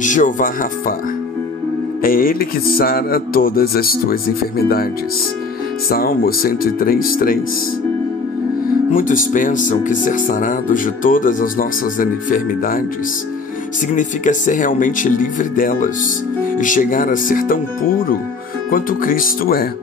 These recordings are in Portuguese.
Jeová Rafa. É Ele que sara todas as tuas enfermidades. Salmo 103, 3. Muitos pensam que ser sarados de todas as nossas enfermidades significa ser realmente livre delas e chegar a ser tão puro quanto Cristo é,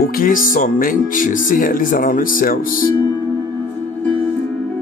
o que somente se realizará nos céus.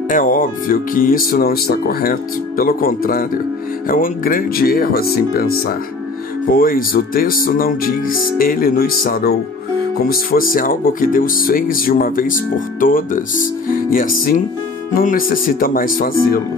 É óbvio que isso não está correto, pelo contrário, é um grande erro assim pensar, pois o texto não diz ele nos sarou, como se fosse algo que Deus fez de uma vez por todas e assim não necessita mais fazê-lo.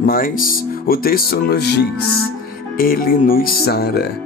Mas o texto nos diz, ele nos sara,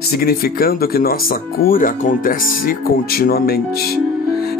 significando que nossa cura acontece continuamente.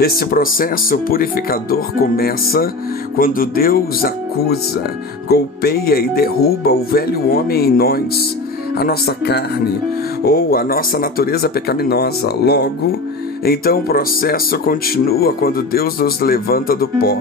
Esse processo purificador começa quando Deus acusa, golpeia e derruba o velho homem em nós, a nossa carne ou a nossa natureza pecaminosa. Logo, então o processo continua quando Deus nos levanta do pó,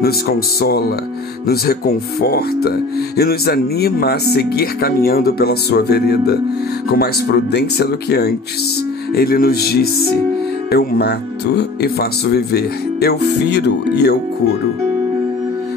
nos consola, nos reconforta e nos anima a seguir caminhando pela sua vereda com mais prudência do que antes. Ele nos disse: eu mato e faço viver, eu firo e eu curo.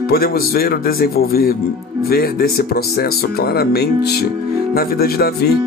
Podemos ver o desenvolver ver desse processo claramente na vida de Davi.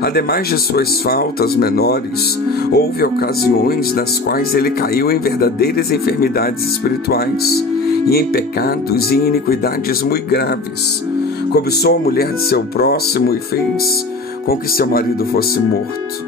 Ademais de suas faltas menores, houve ocasiões nas quais ele caiu em verdadeiras enfermidades espirituais e em pecados e iniquidades muito graves. Cobiçou a mulher de seu próximo e fez com que seu marido fosse morto.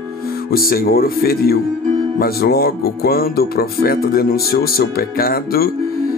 O Senhor o feriu mas logo, quando o profeta denunciou seu pecado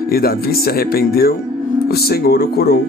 e Davi se arrependeu, o Senhor o curou.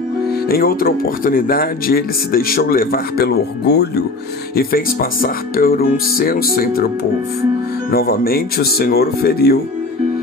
Em outra oportunidade, ele se deixou levar pelo orgulho e fez passar por um censo entre o povo. Novamente, o Senhor o feriu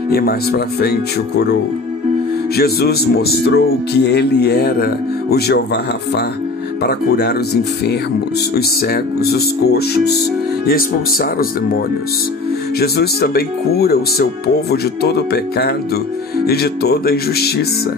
e mais para frente o curou. Jesus mostrou que ele era o Jeová Rafá para curar os enfermos, os cegos, os coxos e expulsar os demônios. Jesus também cura o seu povo de todo o pecado e de toda injustiça.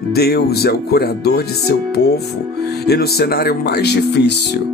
Deus é o curador de seu povo e no cenário mais difícil,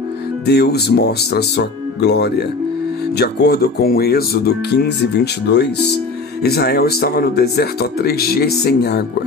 Deus mostra sua glória. De acordo com o Êxodo 15, 22, Israel estava no deserto há três dias sem água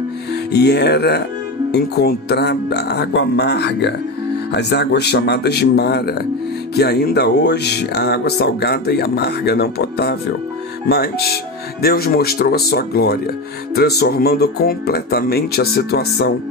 e era encontrada água amarga as águas chamadas de Mara, que ainda hoje a água salgada e amarga não potável. Mas Deus mostrou a sua glória, transformando completamente a situação.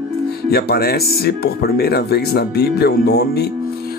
E aparece por primeira vez na Bíblia o nome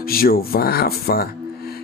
Jeová Rafá,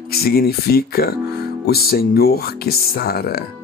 que significa o Senhor que sara.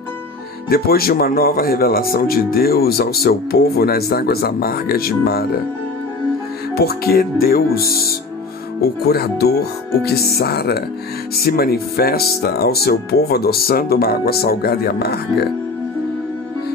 Depois de uma nova revelação de Deus ao seu povo nas águas amargas de Mara, por que Deus o curador, o que sara, se manifesta ao seu povo adoçando uma água salgada e amarga.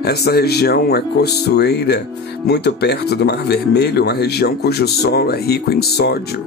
Essa região é costueira, muito perto do Mar Vermelho, uma região cujo solo é rico em sódio.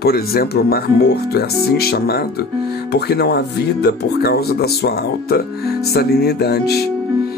Por exemplo, o Mar Morto é assim chamado porque não há vida por causa da sua alta salinidade.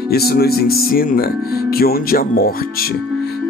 Isso nos ensina que onde há morte,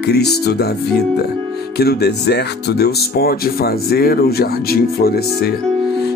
Cristo dá vida que no deserto Deus pode fazer um jardim florescer,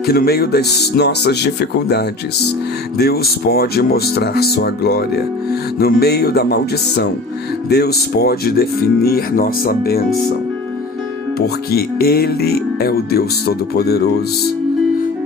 que no meio das nossas dificuldades Deus pode mostrar sua glória, no meio da maldição Deus pode definir nossa bênção, porque Ele é o Deus Todo-Poderoso.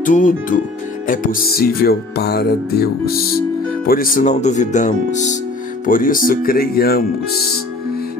Tudo é possível para Deus. Por isso não duvidamos, por isso creiamos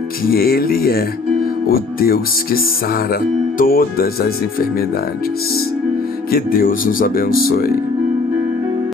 que Ele é o Deus que sara todas as enfermidades. Que Deus nos abençoe.